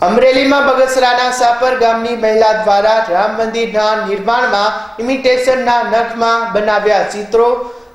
અમરેલીમાં બગસરાના સાપર ગામની મહિલા દ્વારા રામ મંદિરના નિર્માણમાં ઇમિટેશનના નખમાં બનાવ્યા ચિત્રો.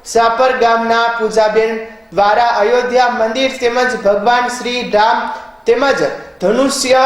સાપર ગામના પૂજાબેન દ્વારા અયોધ્યા મંદિર તેમજ ભગવાન શ્રી રામ તેમજ ધનુષ્ય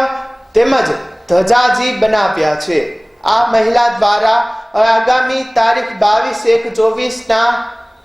તેમજ ધજાજી બનાવ્યા છે. આ મહિલા દ્વારા આગામી તારીખ બાવીસ એક ચોવીસના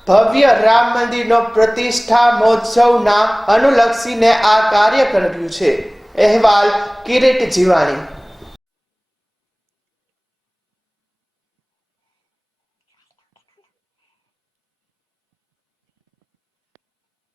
ભવ્ય રામ મંદિરનો પ્રતિષ્ઠા મહોત્સવના અનુલક્ષીને આ કાર્ય કર્યું છે. અહેવાલ કિરીટ જીવાણી.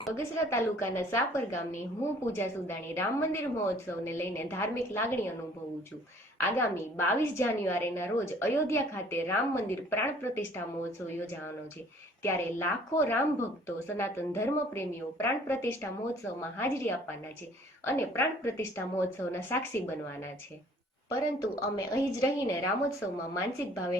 બગસરા તાલુકાના સાપર ગામની હું પૂજા સુદાણી રામ મંદિર મહોત્સવને લઈને ધાર્મિક લાગણી અનુભવું છું. આગામી બાવીસ જાન્યુઆરીના રોજ અયોધ્યા ખાતે રામ મંદિર પ્રાણ પ્રતિષ્ઠા મહોત્સવ યોજાવાનો છે. ત્યારે લાખો રામ ભક્તો સનાતન ધર્મ પ્રેમીઓ પ્રાણ પ્રતિષ્ઠા મહોત્સવમાં હાજરી આપવાના છે અને પ્રાણ પ્રતિષ્ઠા મહોત્સવના સાક્ષી બનવાના છે. પરંતુ અમે અહીં જ રહીને રામોત્સવમાં માનસિક ભાવે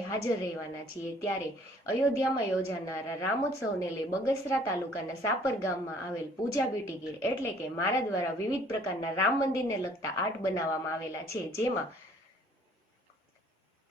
હાજર રહેવાના છીએ ત્યારે અયોધ્યામાં યોજાનારા રામોત્સવને લઈ બગસરા તાલુકાના સાપર ગામમાં આવેલ પૂજા બીટીગીર ગીર એટલે કે મારા દ્વારા વિવિધ પ્રકારના રામ મંદિરને લગતા આર્ટ બનાવવામાં આવેલા છે, જેમાં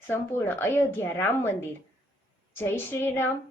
સંપૂર્ણ અયોધ્યા રામ મંદિર, જય શ્રી રામ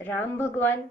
રામ ભગવાન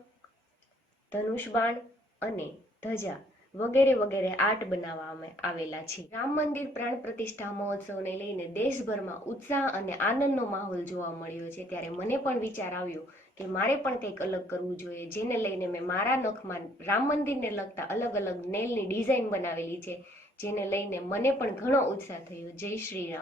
ધનુષ બાણ અને ધજા વગેરે વગેરે આર્ટ બનાવવામાં આવેલા છે. રામ મંદિર પ્રાણ પ્રતિષ્ઠા મહોત્સવને લઈને દેશભરમાં ઉત્સાહ અને આનંદનો માહોલ જોવા મળ્યો છે. ત્યારે મને પણ વિચાર આવ્યો કે મારે પણ કંઈક અલગ કરવું જોઈએ, જેને લઈને મેં મારા નખમાં રામ મંદિરને લગતા અલગ અલગ નેલની ડિઝાઇન બનાવેલી છે, જેને લઈને મને પણ ઘણો ઉત્સાહ થયો. જય શ્રી રામ.